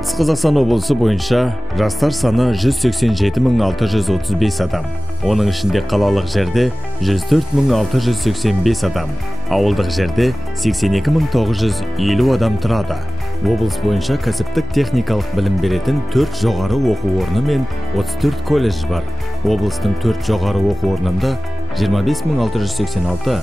батыс қазақстан облысы бойынша жастар саны 187635 адам. Оның ішінде қалалық жерде 104685 адам. Ауылдық жерде 82950 адам тұрады. Облыс бойынша кәсіптік техникалық білім беретін 4 жоғары оқу орны мен 34 колледж бар. Облыстың 4 жоғары оқу орнында 25686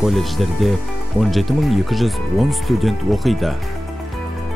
колледждерде 17210 студент оқиды.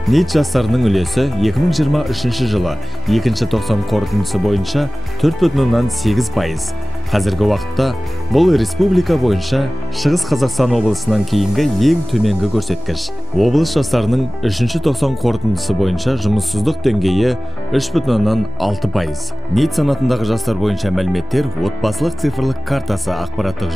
Нит жастарының үлесі 2023 жылы. Екінші тоқсан қорытындысы бойынша 4,8 пайыз. Қазіргі уақытта бұл республика бойынша шығыс қазақстан облысынан кейінгі ең төменгі көрсеткіш. Облыс жастарының үшінші тоқсан қорытындысы бойынша жұмыссыздық деңгейі 3,6 пайыз. Нит санатындағы жастар бойынша мәліметтер отбасылық цифрлық картасы ақпараттық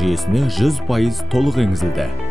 жүйесіне 100 пайыз толық енгізілді.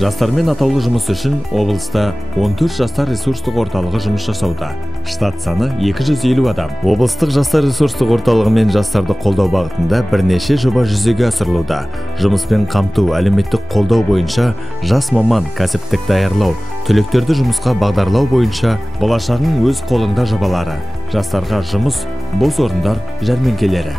Жастармен атаулы жұмыс үшін облыста 14 жастар ресурстық орталығы жұмыс жасауда. Штат саны 250 адам. Облыстық жастар ресурстық орталығы мен жастарды қолдау бағытында бірнеше жоба жүзеге асырылуда. Жұмыспен қамту әлеуметтік қолдау бойынша жас маман кәсіптік даярлау түлектерді жұмысқа бағдарлау бойынша болашағың өз қолыңда жобалары. Жастарға жұмыс бос орындар жәрмеңкелері.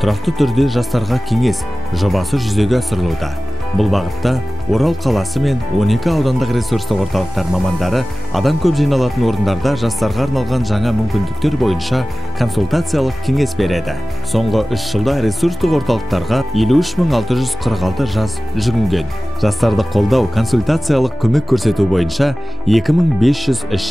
Тұрақты түрде жастарға кеңес жобасы жүзеге асырылуда. Бұл бағытта орал қаласы мен 12 аудандық ресурстық орталықтар мамандары адам көп жиналатын орындарда жастарға арналған жаңа мүмкіндіктер бойынша консультациялық кеңес береді. Соңғы үш жылда ресурстық орталықтарға 53646 жас жүгінген. Жастарды қолдау консультациялық көмек көрсету бойынша 2500 іс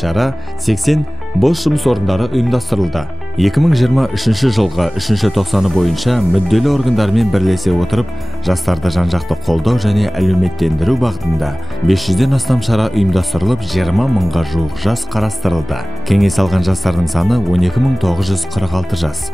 шара 80 бос жұмыс орындары ұйымдастырылды. 2023 жылғы үшінші тоқсаны бойынша мүдделі органдармен бірлесе отырып жастарды жан жақты қолдау және әлеуметтендіру бағытында 500-ден астам шара ұйымдастырылып 20 мыңға жуық жас қарастырылды. Кеңес алған жастардың саны 12946 жас.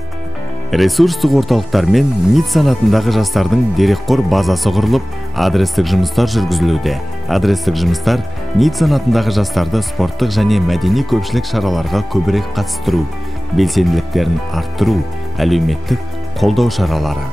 Ресурстық орталықтар мен нит санатындағы жастардың дерекқор базасы құрылып адрестік жұмыстар жүргізілуде. Адрестік жұмыстар нит санатындағы жастарды спорттық және мәдени көпшілік шараларға көбірек қатыстыру белсенділіктерін арттыру әлеуметтік қолдау шаралары.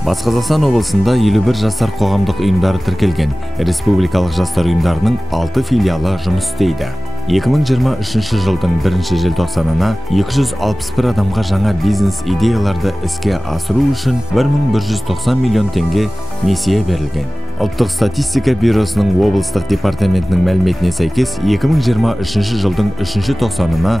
Батыс қазақстан облысында 51 жастар қоғамдық ұйымдары тіркелген. Республикалық жастар ұйымдарының 6 филиалы жұмыс істейді. 2023 жылдың бірінші желтоқсанына 261 адамға жаңа бизнес идеяларды іске асыру үшін 1190 миллион теңге несие берілген. Ұлттық статистика бюросының облыстық департаментінің мәліметіне сәйкес 2023 жылдың үшінші тоқсанына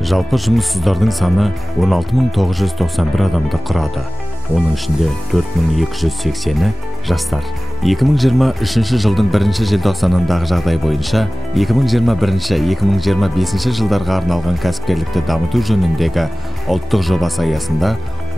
жалпы жұмыссыздардың саны 16991 адамды құрады. Оның ішінде 4280-і жастар. 2023 жылдың бірінші желтоқсанындағы жағдай бойынша 2021-2025 жылдарға арналған кәсіпкерлікті дамыту жөніндегі ұлттық жобасы аясында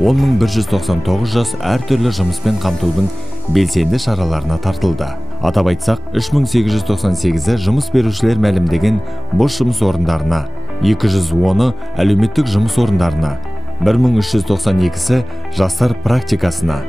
10199 жас әртүрлі жұмыспен қамтудың белсенді шараларына тартылды. Атап айтсақ 3898-і жұмыс берушілер мәлімдеген бос жұмыс орындарына 210-ы әлеуметтік жұмыс орындарына 1392-сі жастар практикасына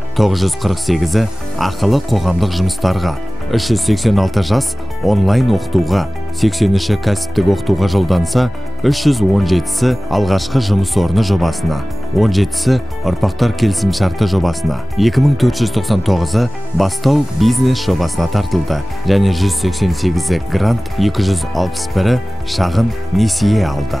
948-і ақылы қоғамдық жұмыстарға 386 жас онлайн оқытуға 83-і кәсіптік оқытуға жолданса 317-сі алғашқы жұмыс орны жобасына. 17-сі ұрпақтар келісімшарты жобасына 2499-ы бастау бизнес жобасына тартылды. Және 188-і грант 261-і шағын несие алды.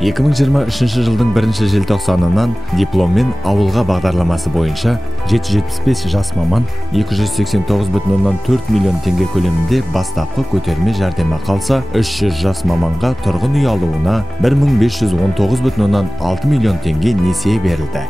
2023 жылдың бірінші желтоқсанынан дипломмен ауылға бағдарламасы бойынша 775 жас маман 289,4 миллион теңге көлемінде бастапқы көтерме жәрдемақы алса 300 жас маманға тұрғын үй алуына 1519,6 миллион теңге несие берілді.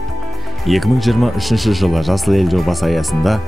2023 жылы жасыл ел жобасы аясында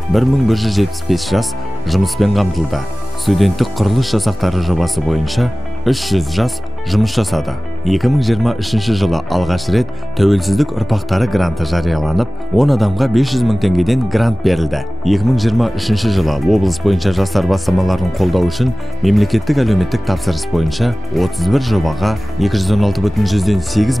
1175 жас жұмыспен қамтылды. Студенттік құрылыс жасақтары жобасы бойынша 300 жас жұмыс жасады. 2023 жылы алғаш рет тәуелсіздік ұрпақтары гранты жарияланып 10 адамға 500 мың теңгеден грант берілді. 2023 жылы облыс бойынша жастар бастамаларын қолдау үшін мемлекеттік әлеуметтік тапсырыс бойынша 31 жобаға 216,8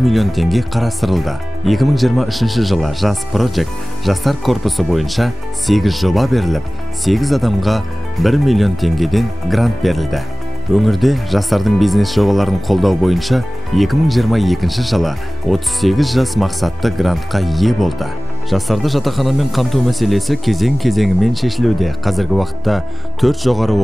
миллион теңге қарастырылды. 2023 жылы жас project жастар корпусы бойынша 8 жоба беріліп 8 адамға 1 миллион теңгеден грант берілді. Өңірде жастардың бизнес жобаларын қолдау бойынша 2022 жылы 38 жас мақсатты грантқа ие болды. Жастарды жатақханамен қамту мәселесі кезең кезеңімен шешілуде. Қазіргі уақытта төрт жоғары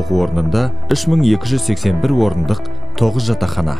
оқу орнында 3281 орындық 9 жатақхана.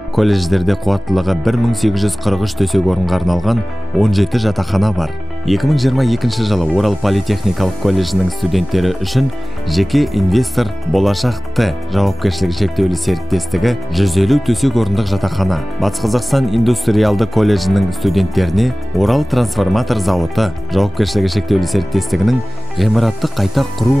Колледждерде қуаттылығы 1843 төсек орынға арналған 17 жатақхана бар. 2022 жылы Орал политехникалық колледжінің студенттері үшін жеке инвестор Болашақ Т жауапкершілігі шектеулі серіктестігі 150 төсек орындық жатақхана. Батыс Қазақстан индустриалды колледжінің студенттеріне Орал трансформатор зауыты жауапкершілігі шектеулі серіктестігінің ғимаратты қайта құру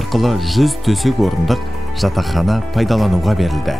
арқылы 100 төсек орындық жатақхана пайдалануға берілді.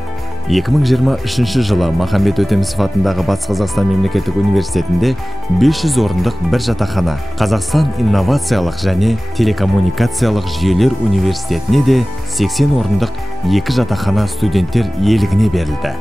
2023 жылы махамбет өтемісов атындағы батыс қазақстан мемлекеттік университетінде 500 орындық бір жатақхана қазақстан инновациялық және телекоммуникациялық жүйелер университетіне де 80 орындық екі жатақхана студенттер иелігіне берілді.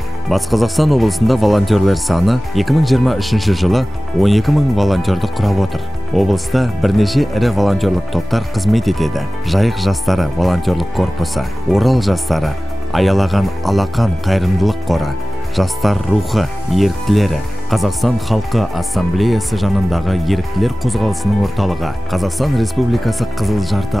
Батыс қазақстан облысында волонтерлер саны 2023 жылы 12 мың волонтерді құрап отыр. Облыста бірнеше ірі волонтерлық топтар қызмет етеді. Жайық жастары волонтерлық корпусы орал жастары аялаған алақан қайырымдылық қоры жастар рухы еріктілері қазақстан халқы ассамблеясы жанындағы еріктілер қозғалысының орталығы қазақстан республикасы қызыл жарты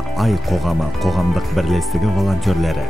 ай қоғамы қоғамдық бірлестігі волонтерлері.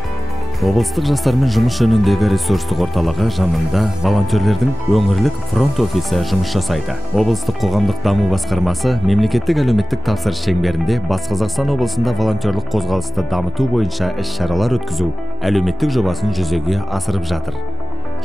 Облыстық жастармен жұмыс жөніндегі ресурстық орталығы жанында волонтерлердің өңірлік фронт офисі жұмыс жасайды. Облыстық қоғамдық даму басқармасы мемлекеттік әлеуметтік тапсырыс шеңберінде батыс қазақстан облысында волонтерлік қозғалысты дамыту бойынша іс шаралар өткізу әлеуметтік жобасын жүзеге асырып жатыр.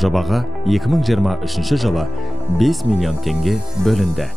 Жобаға 2023 жылы 5 миллион теңге бөлінді.